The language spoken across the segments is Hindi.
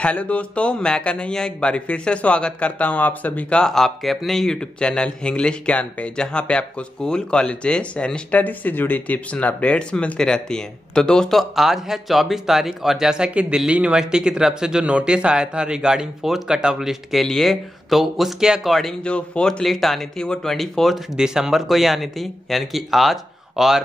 हेलो दोस्तों, मैं कन्हैया एक बार फिर से स्वागत करता हूँ आप सभी का आपके अपने यूट्यूब चैनल इंग्लिश ज्ञान पे, जहाँ पे आपको स्कूल, कॉलेजेस एंड स्टडी से जुड़ी टिप्स एंड अपडेट्स मिलती रहती हैं। तो दोस्तों, आज है 24 तारीख और जैसा कि दिल्ली यूनिवर्सिटी की तरफ़ से जो नोटिस आया था regarding fourth cut off list के लिए तो उसके अकॉर्डिंग जो फोर्थ लिस्ट आनी थी, वो ट्वेंटी दिसंबर को ही आनी थी, यानी कि आज। और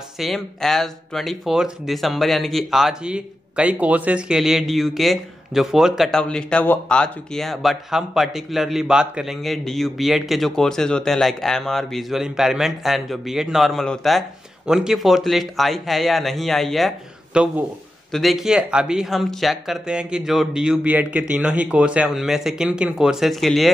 सेम एज ट्वेंटी दिसंबर, यानी कि आज ही कई कोर्सेज के लिए DU के जो फोर्थ कट ऑफ़ लिस्ट है, वो आ चुकी है बट हम पर्टिकुलरली बात करेंगे डी यू बी एड के जो कोर्सेज होते हैं like M R visual impairment and जो बी एड नॉर्मल होता है, उनकी फोर्थ लिस्ट आई है या नहीं आई है तो वो तो देखिए, अभी हम चेक करते हैं कि जो डी यू बी एड के तीनों ही कोर्स हैं, उनमें से किन किन कोर्सेज के लिए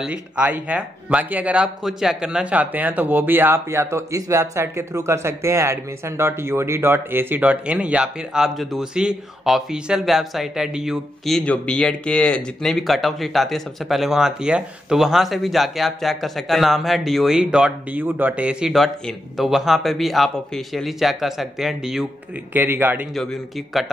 लिस्ट आई है। बाकी अगर आप खुद चेक करना चाहते हैं तो वो भी आप या तो इस वेबसाइट के थ्रू कर सकते हैं admission dot U D dot A C dot in या फिर आप जो दूसरी ऑफिशियल वेबसाइट है डी यू की, जो बी एड के जितने भी कट ऑफ़ लिस्ट आती है, सबसे पहले वहाँ आती है। तो वहाँ से भी जाके आप चेक कर सकते हैं। नाम है D O dot D U dot A C dot in तो वहाँ पर भी आप ऑफिशियली चेक कर सकते हैं डी यू के रिगार्डिंग जो भी उनकी कट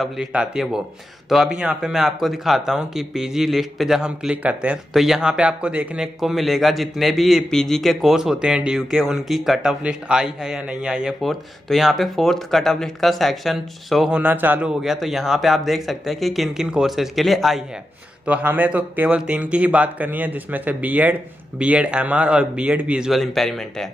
ऑफ़ लिस्ट आती है वो। तो अभी यहाँ पे मैं आपको दिखाता हूँ कि पीजी लिस्ट पे जब हम क्लिक करते हैं तो यहाँ पे आपको देखने को मिलेगा जितने भी पीजी के कोर्स होते हैं डी के, उनकी कट ऑफ़ लिस्ट आई है या नहीं आई है फोर्थ तो यहाँ पे फोर्थ कट ऑफ़ लिस्ट का सेक्शन शो होना चालू हो गया तो यहाँ पे आप देख सकते हैं कि किन किन कोर्सेज के लिए आई है। तो हमें तो केवल तीन की ही बात करनी है, जिसमें से B Ed B Ed M और बी एड विजुअल इम्पेयरमेंट है।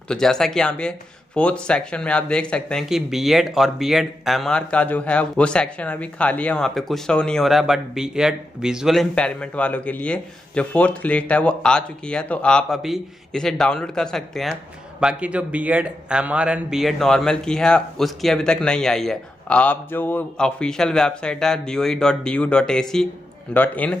तो जैसा कि यहाँ पे फोर्थ सेक्शन में आप देख सकते हैं कि बीएड और बीएड एमआर का जो है, वो सेक्शन अभी खाली है, वहाँ पे कुछ शो नहीं हो रहा है बट बीएड विजुअल इम्पेयरमेंट वालों के लिए जो फोर्थ लिस्ट है, वो आ चुकी है तो आप अभी इसे डाउनलोड कर सकते हैं। बाकी जो B Ed M R and B Ed normal की है, उसकी अभी तक नहीं आई है। आप जो ऑफिशियल वेबसाइट है D O dot D U dot A C dot in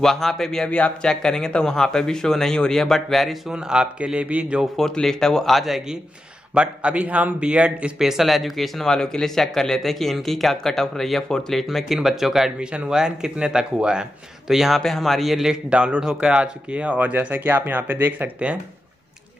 वहाँ पे भी अभी आप चेक करेंगे तो वहाँ पे भी शो नहीं हो रही है बट वेरी सुन आपके लिए भी जो फोर्थ लिस्ट है, वो आ जाएगी। बट अभी हम बी एड स्पेशल एजुकेशन वालों के लिए चेक कर लेते हैं कि इनकी क्या कट ऑफ़ रही है फोर्थ लिस्ट में, किन बच्चों का एडमिशन हुआ है एंड कितने तक हुआ है। तो यहाँ पे हमारी ये लिस्ट डाउनलोड होकर आ चुकी है और जैसा कि आप यहाँ पे देख सकते हैं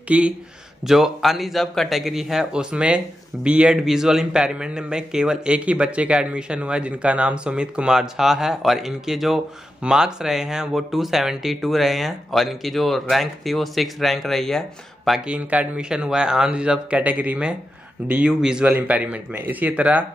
कि जो अनरिजर्व कैटेगरी है, उसमें बी एड विजुअल इम्पेयरमेंट में केवल एक ही बच्चे का एडमिशन हुआ है, जिनका नाम सुमित कुमार झा है और इनके जो मार्क्स रहे हैं, वो 272 रहे हैं और इनकी जो रैंक थी, वो सिक्स रैंक रही है। बाकी इनका एडमिशन हुआ है अनरिजर्व कैटेगरी में डी यू विजुअल इम्पेयरमेंट में। इसी तरह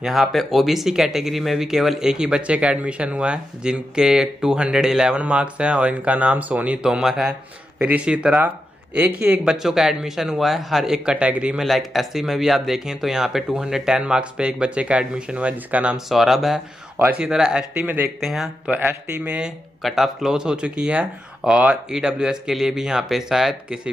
यहाँ पे ओबीसी कैटेगरी में भी केवल एक ही बच्चे का एडमिशन हुआ है, जिनके 211 मार्क्स हैं और इनका नाम सोनी तोमर है। फिर इसी तरह एक ही एक बच्चों का एडमिशन हुआ है, हर एक कैटेगरी में लाइक एस में भी आप देखें तो यहाँ पे 210 मार्क्स पे एक बच्चे का एडमिशन हुआ है, जिसका नाम सौरभ है। और इसी तरह एसटी में देखते हैं तो एसटी में कट ऑफ़ क्लोज हो चुकी है और ई e के लिए भी यहाँ पे शायद किसी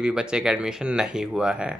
भी बच्चे का एडमिशन नहीं हुआ है।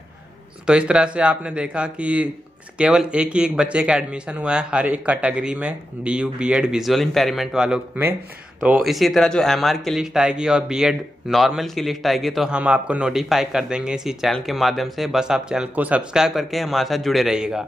तो इस तरह से आपने देखा कि केवल एक ही एक बच्चे का एडमिशन हुआ है हर एक कैटेगरी में D U B Ed visual impairment वालों में। तो इसी तरह जो एम आर की लिस्ट आएगी और बी एड नॉर्मल की लिस्ट आएगी तो हम आपको नोटिफाई कर देंगे इसी चैनल के माध्यम से। बस आप चैनल को सब्सक्राइब करके हमारे साथ जुड़े रहिएगा।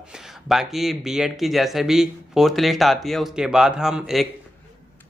बाकी बी एड की जैसे भी फोर्थ लिस्ट आती है, उसके बाद हम एक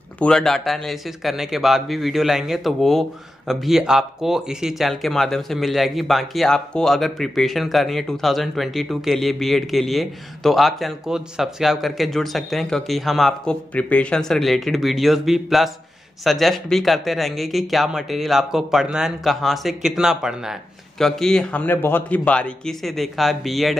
पूरा डाटा एनालिसिस करने के बाद भी वीडियो लाएँगे तो वो भी आपको इसी चैनल के माध्यम से मिल जाएगी। बाकी आपको अगर प्रिपरेशन करनी है 2022 के लिए बीएड के लिए तो आप चैनल को सब्सक्राइब करके जुड़ सकते हैं, क्योंकि हम आपको प्रिपरेशन से रिलेटेड वीडियोस भी प्लस सजेस्ट भी करते रहेंगे कि क्या मटेरियल आपको पढ़ना है कहाँ से कितना पढ़ना है। क्योंकि हमने बहुत ही बारीकी से देखा है बी एड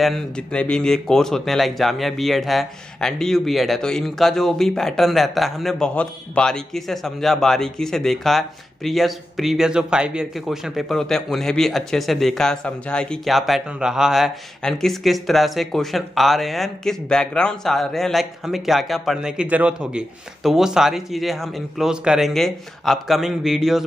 एंड जितने भी ये कोर्स होते हैं लाइक जामिया बी एड है N D U B Ed है तो इनका जो भी पैटर्न रहता है, हमने बहुत बारीकी से समझा, बारीकी से देखा है। प्रीवियस प्रीवियस जो फाइव ईयर के क्वेश्चन पेपर होते हैं, उन्हें भी अच्छे से देखा है, समझा है कि क्या पैटर्न रहा है एंड किस किस तरह से क्वेश्चन आ रहे हैं एंड किस बैकग्राउंड आ रहे हैं लाइक हमें क्या क्या पढ़ने की ज़रूरत होगी। तो वो सारी चीज़ें हम इनक्लोज करेंगे अपकमिंग वीडियोज़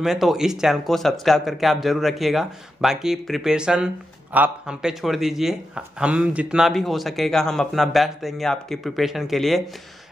में तो इस चैनल को सब्सक्राइब करके आप ज़रूर रखिएगा। बाकी प्रिपरेशन आप हम पे छोड़ दीजिए। हम जितना भी हो सकेगा, हम अपना बेस्ट देंगे आपकी प्रिपरेशन के लिए।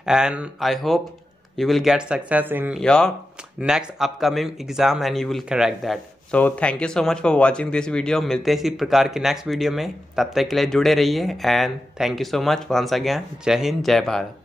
And I hope you will get success in your next upcoming exam and you will correct that so thank you so much for watching this video मिलते इसी प्रकार के नेक्स्ट वीडियो में। तब तक के लिए जुड़े रहिए। And thank you so much once again जय हिंद, जय भारत।